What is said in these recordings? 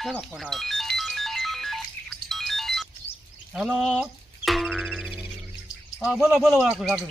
ચલો ફોન આવે હેલો હા બોલો બોલો રાખો રાખો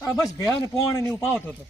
હા બસ ભેળ ને પોણ ને પાવતો હતો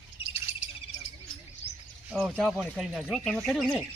ઓ ચા પાણી કરી નાખજો તમે કર્યું નહીં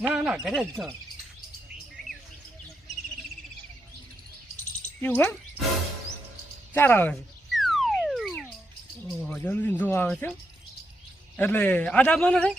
ના ના ઘરે જ એવું એમ ચાર આવે છે જલ્દી આવે છે એટલે આદાબમાં છે?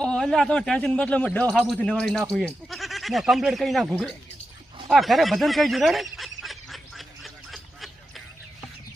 ઓહો, એટલે આ તમે ટેન્શન બદલે મેં ડવ સાબુથી નવરાઈ નાખું એમ. ને કમ્પ્લેટ કરી નાખું આ ઘરે ભજન કહી દીધા ને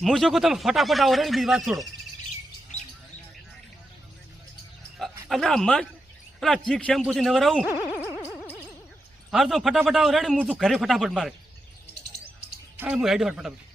હું કહું તમે ફટાફટ આવો રે બીજી વાત છોડો. અરે આ મસ્ત. પેલા ચીક શેમ્પુથી નવરાવું. હાર તો ફટાફટ આવો, રેડી? હું તું ઘરે ફટાફટ મારે. હા, હું હેડ ફટાફટ મારે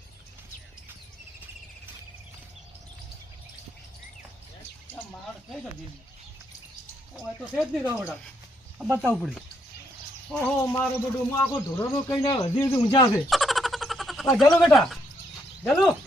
થઈ ગયો દીદી. ઓય તો છે જ નહીં રહોડા. આ બતાવવું પડે ઓહો મારો બધું હું આખો ઢોરોનો કઈ ના હજી સુધી ઊંચા છે ચાલો બેટા ચાલો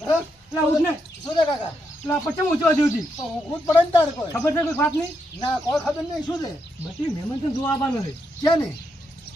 પેલા ઉઠ ને શું છે કાકા પેલા પચમ ઊંચો હજી સુધી તો ઊંઘવું જ પડે ને તારે કોઈ ખબર છે કોઈ વાત નહીં ના કોઈ ખબર નહીં શું છે બધી મહેમાન જોવા આવવાનું છે ક્યાં નહીં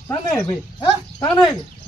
તને ભાઈ હે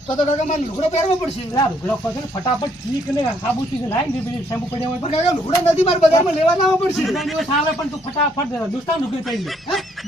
તો તો કાકા મારે લુગડો પહેરવો પડશે. યાર લુગડા ને ફટાફટ ચીક ને સાબુથી ને લાઈન દે પેલી શેમ્પુ પડ્યા હોય પણ કાકા લુગડા નથી મારે બજારમાં લેવા જવા પડશે. તો દિવસ આવે પણ તું ફટાફટ દુસ્તાન લુગડી પહેરી લે.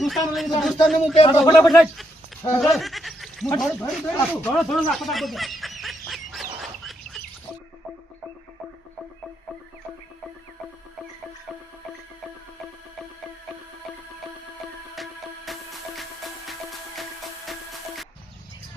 દુસ્તાન લઈને જા. દોસ્તારને હું પહેરતો ફટાફટ. થોડો થોડો નાખ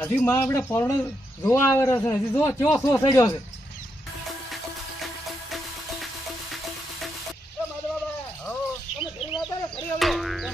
હજી માં આપણે પરણો જોવા આવેલો છે. હજી જો કેવો શો થઈ ગયો છે. એ માધવ બાબા, તમે ઘરે જતા રહો, ઘરે આવો.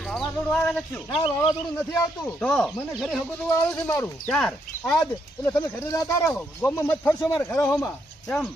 વાવાઝોડું આવે ને શું ના વાવાઝોડું નથી આવતું. તો? મને ઘરે હગું આવે છે મારું. ચાર? આજ એટલે તમે ઘરે જતા રહો. ગોમાં મત ફરશો મારે ઘરે હોમાં. ચમ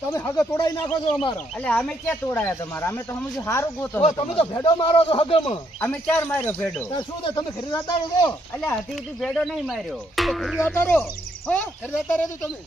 તમે હગ તોડાઈ નાખો છો અમારા. એટલે અમે ક્યાં તોડાયા તમારા? અમે તો સમજુ સારું ગોતો તમે તો ભેડો મારો છો હગમાં. અમે ચાર માર્યો ભેડો? શું તમે ખરીદાતા રહો એટલે હજી સુધી ભેડો નહીં માર્યો. ખરીદાતા રહો. હા ખરીદાતા રહેજો તમે.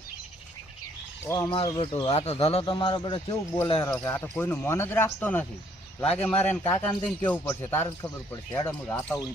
ઓ અમારો બેટો આ તો ધલો તમારો બેટો કેવું બોલેરો છે? આ તો કોઈનું મન જ રાખતો નથી. લાગે મારે એને કાકાને દઈને કેવું પડશે તારે જ ખબર પડશે. હેડો મુક આતા હોય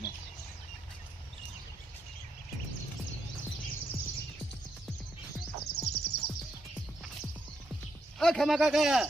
ને ખમા કાકા.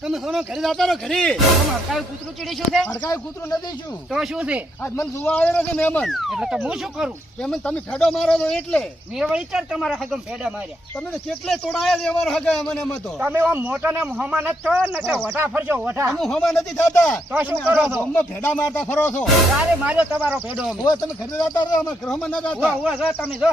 તમે સોનો ઘરે જતા રહો ઘરે. હડકાયું કૂતરું ચીડી શું છે? હડકાય કૂતરું નથી શું? તો શું છે? આજ મને જોવા છે મહેમાન. એટલે તો હું શું કરું? મહેમાન તમે ફેડો મારો છો એટલે. મેં વળી તમારા હગમ ભેડા માર્યા. તમે તો કેટલે તોડાયા છે અમારા હગા મને એમાં તો. તમે આમ મોટા ને હોમાં નથી થયો ને કે ફરજો અમે હોમાં નથી થતા. તો શું કરો છો? ગામમાં ફેડા મારતા ફરો છો. તારે માર્યો તમારો ફેડો હવે તમે ઘરે જતા રહો અમે ગૃહમાં ના જતા. ઉવા તમે જો.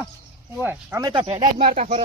અમે તો ભેડા જ મારતા ફરો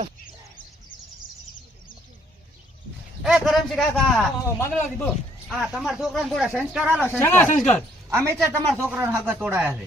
એ કરમસી કાકા મને લાગી બોલો. આ તમારા છોકરાને થોડા સંસ્કાર આલો સંસ્કાર. સંસ્કાર? અમે છે તમારા છોકરાને હગા તોડાયા છે.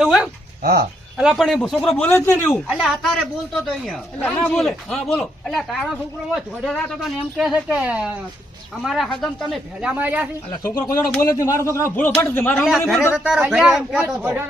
એવું એમ? હા. એટલે પણ એ છોકરો બોલે જ નહીં એવું. એટલે અત્યારે બોલતો તો અહીંયા. એટલે ના બોલે. હા બોલો. એટલે તારો છોકરો જોડે તો એમ કે છે કે અમારા હગમ તમે ભેડા માર્યા છે. એટલે છોકરો કોઈ બોલે નહીં મારો છોકરો ભૂળો ફાટે છે મારા ઘરે બોલતો. તારો એમ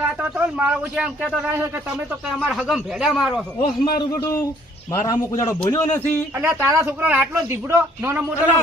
રહેતો હતો. ને મારો ઉજે એમ કહેતો રહે કે તમે તો કે અમારા હગમ ભેડા મારો છો. ઓહ મારું બેટું મારા અમુક કોઈ બોલ્યો નથી. એટલે તારા છોકરો આટલો દીપડો નાનો મોટો આ.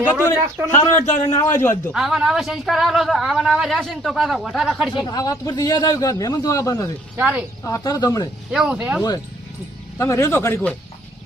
સારો તારે ચાલે જ વાત દો આવા ને આવા સંસ્કાર આલો તો આવા ને આવા રહેશે ને તો પાછા વટા રખડશે. આ વાત પરથી યાદ આવ્યું કે મહેમાન તો આવવાના નથી ક્યારે? આ તમને એવું છે તમે રેજો ઘડીક હોય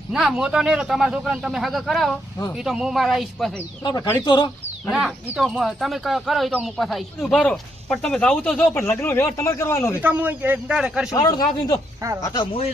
ના હું તો નહીં. તમારા છોકરાને તમે હગ કરાવો. એ તો હું મારા આઈશ પાસે તો આપણે તો રહો. ના એ તો તમે કરો એ તો હું પસાઈશ ઊભા રહો. પણ તમે જાવ તો જો પણ લગ્ન વ્યવહાર તમારે કરવાનો છે. તમે કરશું. સારું આપીને તો હા તો હું એ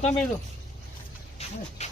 તમે કરી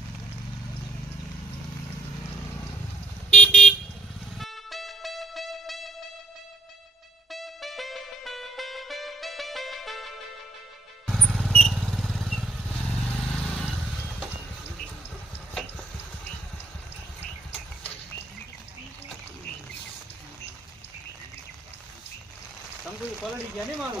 સારું તો તમે તો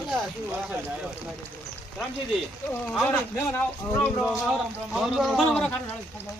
રામજીજી આવો મહેમાન આવો. રામ રામ રામ રામ રામ બરો બરો ખાડો ખાડો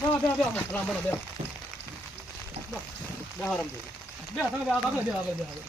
બે બે બે ભલા બે બે હરમ બે તમે બે આગળ બે આગળ બે આગળ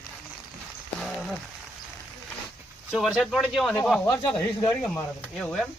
શું વરસાદ પડે કેવો છે વરસાદ હીસ ગાડી કે મારે એવું એમ.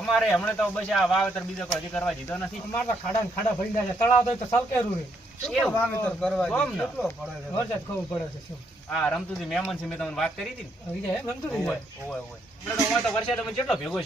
અમારે હમણાં તો બસ આ વાવેતર બીજો કોઈ હજી કરવા દીધો નથી. અમારે તો ખાડા ને ખાડા ભરી જાય તળાવ તો સલકેરું નહીં વાવેતર કરવા ગમ ને. કેટલો પડે છે? વરસાદ ખબર પડે છે શું? આ રમતુજી મહેમાન છે મેં તમને વાત કરી હતી ને. હમણાં તો વરસાદ અમે ભેગો.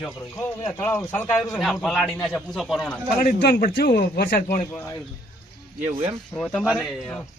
તળાવ સલકાયું છે ના, ના છે પૂછો પરોણા. પલાળી દીધો પણ કેવું વરસાદ પાણી આવ્યું એવું એમ? તમારે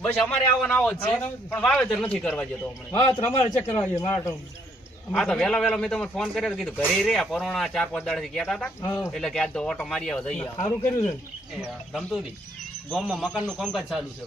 બસ અમારે આવવાનો આવો જ છે. પણ વાવેતર નથી કરવા જતો હમણાં હા તો અમારે ચેક કરવા જઈએ મારા તો હા તો વહેલા વેલા મેં તમને ફોન કર્યો તો કીધું ઘરે રે આ પરોણા ચાર પાંચ દાડે ગયા હતા. હા. એટલે કે આજ તો ઓટો મારી આવો સારું કર્યું છે રમતું હતી. ગામમાં મકાનનું કામકાજ ચાલુ છે.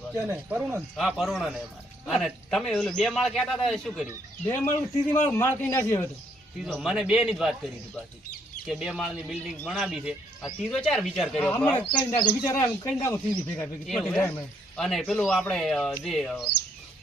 હા પરોણા ને અમારે. અને તમે ઓલું બે માળ કહેતા હતા શું કર્યું? બે માળ ત્રીજી માળ માળ કઈ નાખ્યો હતો ત્રીજો મને બે ની જ વાત કરી હતી પાછી કે બે માળની બિલ્ડિંગ બનાવી છે. આ ત્રીજો ચાર વિચાર કર્યો. અમે કઈ નાખે વિચાર આવ્યો કઈ નાખો ત્રીજી ભેગા ભેગી. અને પેલું આપણે જે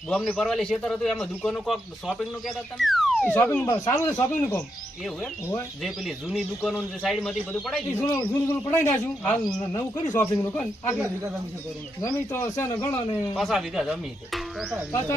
ગોમની પરવાલી ક્ષેત્ર હતું એમાં દુકાનો કોક શોપિંગનું કહેતા તમે? શોપિંગ સારું છે શોપિંગનું કામ. એવું એમ? હોય. જે પેલી જૂની દુકાનો જે સાઈડમાંથી બધું પડાઈ ગયું જૂનું જૂનું જૂનું પડાઈ નાખ્યું. હાલ નવું કર્યું શોપિંગનું કોણ શું Mm. જમી તો છે ને ઘણો ને પાછા વીઘા જમી છે.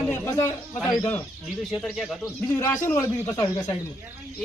ને પચાસ પચાસ વીઘા. બીજું ક્ષેત્ર ચેક હતું? બીજું રાશન વાળું બીજું પચાસ વીઘા સાઈડમાં.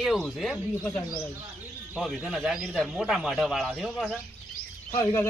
એવું છે બીજું પચાસ વીઘા. સો વીઘાના જાગીરદાર મોટા માઢા વાળા છે પાછા. છ વીઘા.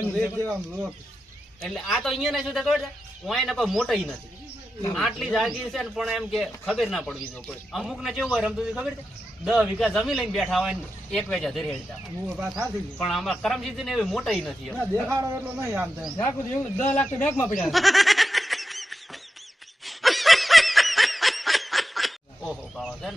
એટલે આ તો અહીંયા ના શું થતો હોય છે? ઓય ને કોઈ મોટા નથી. આટલી જાગીર છે ને પણ એમ કે ખબર ના પડવી જો કોઈ. અમુક ને કેવું હોય રમતું ખબર છે? દસ વીઘા જમી લઈને બેઠા હોય ને એક વેચા ધરી હેડતા. પણ આમાં કરમજીત ને એવી મોટા નથી દેખાડો એટલો નહીં આમ તેમ. રાખું એવું દસ લાખ તો બેંકમાં પડ્યા ઓહો બાવા છે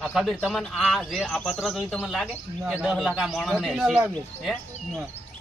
આ ખબર તમને આ જે આ પત્ર જોઈ તમને લાગે? કે દસ લાખ આ માણસ ને.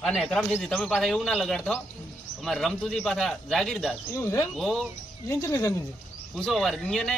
અને કરમજીત તમે પાછા એવું ના લગાડતો અમારે રમતુજી પાછા જાગીરદાર છે એવું છે ઓ ઇંચની જમીન છે? પૂછો વાર અહીંયા ને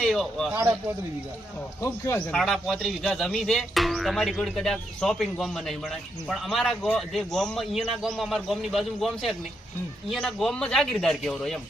સાડા પોત્રીસ વીઘા. ખૂબ કેવા છે સાડા પોત્રીસ વીઘા જમી છે. તમારી કોઈ કદાચ શોપિંગ ગોમમાં નહીં બનાય પણ અમારા જે ગોમમાં અહીંયાના ગોમમાં અમારા ગોમની બાજુ ગોમ છે કે નહીં? અહીંયાના ગોમમાં જાગીરદાર કેવરો એમ.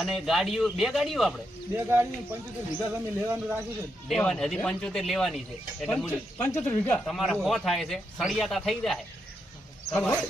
અને ગાડીઓ બે ગાડીઓ આપણે. બે ગાડીઓ પંચોતેર વીઘા જમીન લેવાનું રાખ્યું છે. લેવાની હજી પંચોતેર લેવાની છે એટલે પંચોતેર વીઘા? તમારા સો થાય છે સળિયાતા થઈ જાય.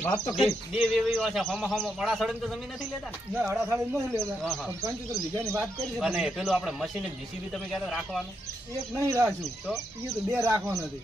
વાત તો કઈ. બે વેવી છે. હમો હમો મડા તો જમીન નથી લેતા? ના અડાથાળી નથી લેતા. પણ પંચોતેર વીઘાની વાત કરી છે અને પેલું આપણે મશીન જીસીબી તમે રાખવાનું? એક નહીં તો? એ તો બે રાખવાનું નથી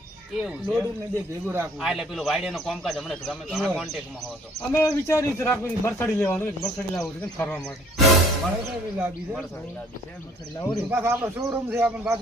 તમે આપણો શોરૂમ છે વાત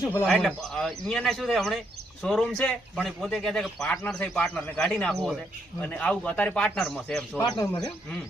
શું ભલા શું થાય હમણે? શોરૂમ છે પણ એ પોતે કહે છે કે પાર્ટનર છે પાર્ટનર ને કાઢી નાખવો છે. અને આવું અત્યારે પાર્ટનરમાં છે એમ પાર્ટનરમાં છે હમ.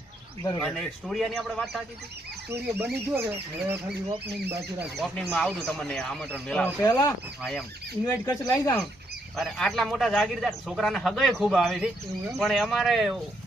અને સ્ટુડિયો ની આપણે વાત થતી હતી સ્ટુડિયો બની ગયો છે. ખાલી ઓપનિંગ બાકી રાખી ઓપનિંગમાં આવજો તમને આમંત્રણ મેળા પહેલા હા એમ. ઇન્વાઇટ કરશે લઈ જાઓ. અરે આટલા મોટા જાગીરદાર છોકરાને હગય ખૂબ આવે છે. પણ અમારે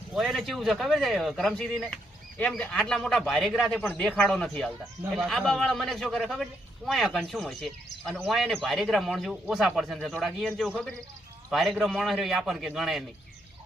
ઓયને કેવું છે ખબર છે કરમસીદી ને એમ કે આટલા મોટા ભારેગરા પણ દેખાડો નથી આવતા એટલે આબા વાળા મને શું કરે ખબર છે? ઓયા કન શું હશે અને ઓયા ને ભારેગરા માણસ ઓછા પર્સન્ટ છે થોડાક ઈયન જેવું ખબર છે? ભારેગરા માણસ રહ્યો આપણ કે ગણે નહીં.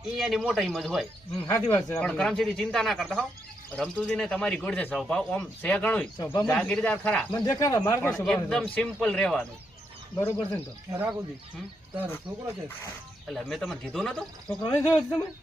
એની મોટા હિંમત હોય. સાચી વાત છે પણ કરમસીથી ચિંતા ના કરતા હો. રમતુજી ને તમારી ગોળ છે સ્વભાવ ઓમ છે ઘણું જાગીરદાર ખરા. મને દેખાડા માર્ગ એકદમ સિમ્પલ રહેવાનું. બરોબર છે ને તો. રાખું તારો છોકરો છે. એટલે મેં તમને કીધું નતું? છોકરો નહીં જોયો તમે?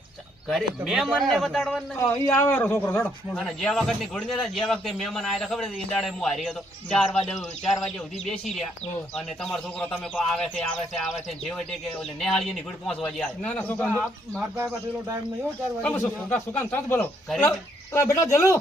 ઘરે મહેમાન ને બતાડવાનું નથી. હા, ઈ છોકરો ચડો. અને જે વખતની ઘોડી હતા જે વખતે મહેમાન આવ્યા ખબર છે? ઈંડાળે હું હારી હતો. ચાર વાગે ચાર વાગે સુધી બેસી રહ્યા. અને તમારો છોકરો તમે આવે છે આવે છે આવે છે. જે વટે કે ઓલે નેહાળીએ ની ઘોડી પાંચ વાગે આવે. ના ના છોકરા આપ- પાસે પાછો ટાઈમ નહીં હો ચાર તમે વાગે શું છોકરા છોકરા તરત બોલો ઘરે બેટા જલુ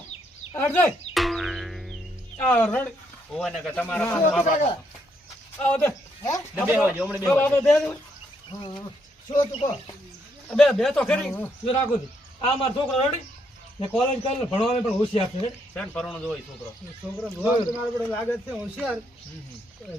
હટ જાય આ રડ. ઓવે કે તમારા બાપા. આવો હે? જો, હમણાં દે. શું કહો? બે બે તો ખરી. જો રાખું. આ મારો છોકરો રડી. ને કોલેજ કરીને ભણવાને પણ હોશિયાર છે. સેન પરણો જોઈ છોકરો. છોકરો જોવા તો મારા લાગે છે હોશિયાર.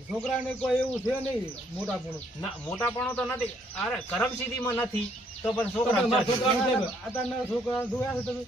છોકરાને કોઈ એવું છે નહીં મોટાપણો. ના મોટાપણો તો નથી. અરે કરમસીદીમાં નથી. તો પણ છોકરા છોકરા. અત્યારના છોકરા જોયા છે? તમે.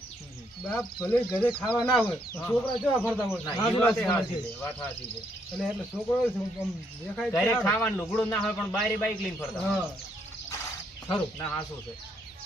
બાપ ભલે ઘરે ખાવા ના હોય છોકરા કેવા ફરતા હોય? ના એ વાત વાત સાચી છે વાત સાચી છે. એટલે એટલે છોકરો દેખાય ઘરે ખાવાનું લુગડું ના હોય પણ બારે બાઈક લઈને ફરતા ખરું ના હા છે?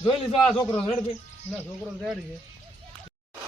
જોઈ લીધો આ છોકરો રેડ ભાઈ ના છોકરો રેડ છે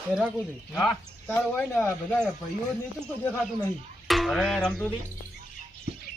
એ રાખું દી હા? તારો હોય ને બધા ભાઈઓ જ તું કોઈ દેખાતું નહીં. હવે રમતુદી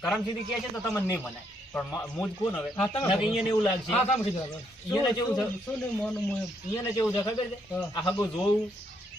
કરમસીદી કહે છે તો તમને નહીં મનાય. પણ મૂજ કોણ હવે. અહીંયાને એવું લાગશે. હા તમે કીધું અહીંયા કેવું છે? શું- નહીં મોનું એમ. કેવું છે ખબર છે? આ હગો જોવું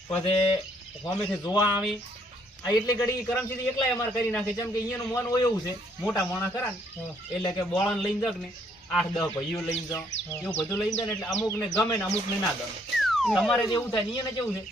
પછી હોમેથી જોવા આવી. આ એટલી ઘડી કરમસીથી એકલાય અમારે કરી નાખે. જેમ કે અહીંયાનું મન હોય એવું છે. મોટા મોણા ખરા ને. એટલે કે બોળાને લઈને જગ ને. આઠ દસ ભાઈઓ લઈને જાઓ. એવું બધું લઈને જાય ને એટલે અમુક ને ગમે ને અમુક ને ના ગમે તમારે જેવું થાય નહીં કેવું છે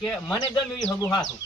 કે મને ગમે એ હગું હાસું.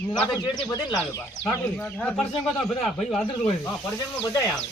ચેડથી બધે લાવે પાછા. સાચું છે. આ પ્રસંગો તો બધા ભાઈ હાજર હોય હા. પરસેંગમાં બધાય આવે.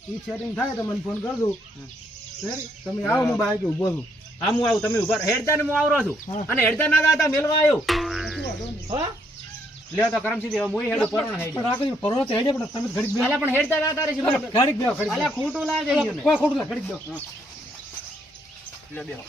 ઈ સેટિંગ થાય તો મને ફોન કરજો. તમે આવો હું બાઈક ઊભો છું. હા હું આવું. તમે ઊભા હેડતા ને હું આવરો છું. અને હેડતા ના હતા મેલવા આવ્યો. હા? લ્યો તો કરમસી દેવા મુંય હેડો પરોણ હેડી. રાખો પરોણો તો હેડે પણ તમે ઘડી બે અલા પણ હેડતા ના તારે છે ઘડી ઘડીક બે ઘડીક અલા ખોટું લા દે ને કોઈ ખોટું લા ઘડી બે લ્યો બેહો.